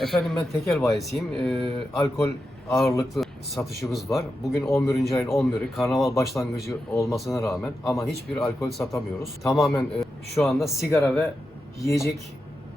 Efendim ben tekel bayisiyim. Ee, alkol ağırlıklı satışımız var. Bugün 11. ayın 11'i karnaval başlangıcı olmasına rağmen ama hiçbir alkol satamıyoruz. Tamamen e, şu anda sigara ve yiyecek,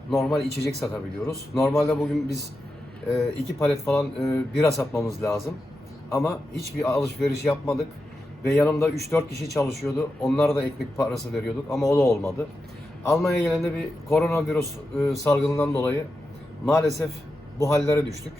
normal içecek satabiliyoruz. Normalde bugün biz e, iki palet falan e, bira satmamız lazım. Ama hiçbir alışveriş yapmadık. Ve yanımda 3-4 kişi çalışıyordu. Onlara da ekmek parası veriyorduk ama o da olmadı. Almanya'ya gelende bir koronavirüs e, salgından dolayı maalesef bu hallere düştük.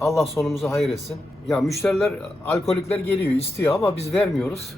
Allah sonumuzu hayır etsin. Ya müşteriler, alkolikler geliyor, istiyor ama biz vermiyoruz.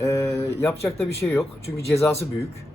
Ee, yapacak da bir şey yok. Çünkü cezası büyük.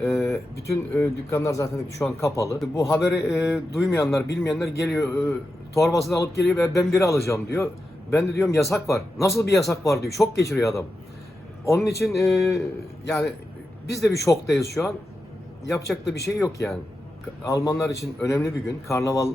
Ee, bütün e, dükkanlar zaten şu an kapalı. Bu haberi e, duymayanlar, bilmeyenler geliyor, e, torbasını alıp geliyor ve ben biri alacağım diyor. Ben de diyorum yasak var. Nasıl bir yasak var diyor. Şok geçiriyor adam. Onun için e, yani biz de bir şoktayız şu an. Yapacak da bir şey yok yani. Almanlar için önemli bir gün. Karnaval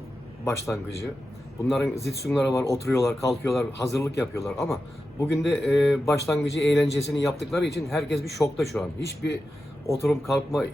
başlangıcı. Bunların zitzungları var, oturuyorlar, kalkıyorlar, hazırlık yapıyorlar ama bugün de e, başlangıcı eğlencesini yaptıkları için herkes bir şokta şu an. Hiçbir oturum kalkma e,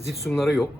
zitzungları yok.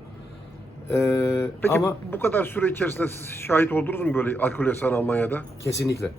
E, Peki ama bu kadar süre içerisinde siz şahit oldunuz mu böyle alkol yasağına Almanya'da? kesinlikle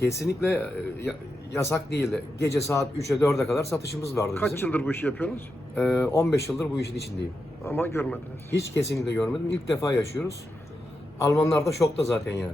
kesinlikle e, ya- yasak değildi. Gece saat 3'e 4'e kadar satışımız vardı Kaç bizim. yıldır bu işi yapıyorsunuz? E, 15 yıldır bu işin içindeyim. Ama görmediniz. Hiç kesinlikle görmedim. İlk defa yaşıyoruz. Almanlar da şokta zaten yani.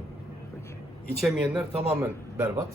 İçemeyenler tamamen berbat.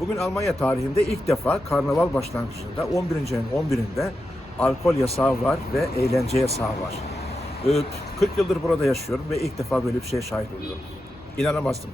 Bugün Almanya tarihinde ilk defa karnaval başlangıcında 11. ayın 11'inde alkol yasağı var ve eğlence yasağı var. Ee, 40 yıldır burada yaşıyorum ve ilk defa böyle bir şeye şahit oluyorum. İnanamazdım.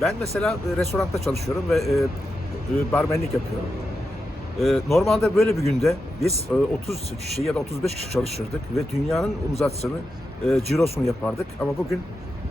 Ben mesela e, restoranda çalışıyorum ve e, e, barmenlik yapıyorum. Normalde böyle bir günde biz e, 30 kişi ya da 35 kişi çalışırdık ve dünyanın uzatsını, e, cirosunu yapardık ama bugün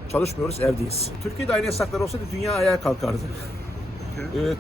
çalışmıyoruz, evdeyiz. Türkiye'de aynı yasaklar olsaydı dünya ayağa kalkardı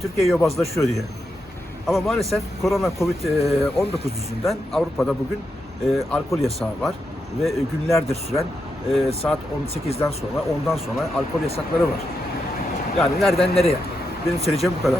Türkiye yobazlaşıyor diye. Ama maalesef korona Covid-19 yüzünden Avrupa'da bugün alkol yasağı var ve günlerdir süren e, saat 18'den sonra, ondan sonra alkol yasakları var. Yani nereden nereye? Benim söyleyeceğim bu kadar.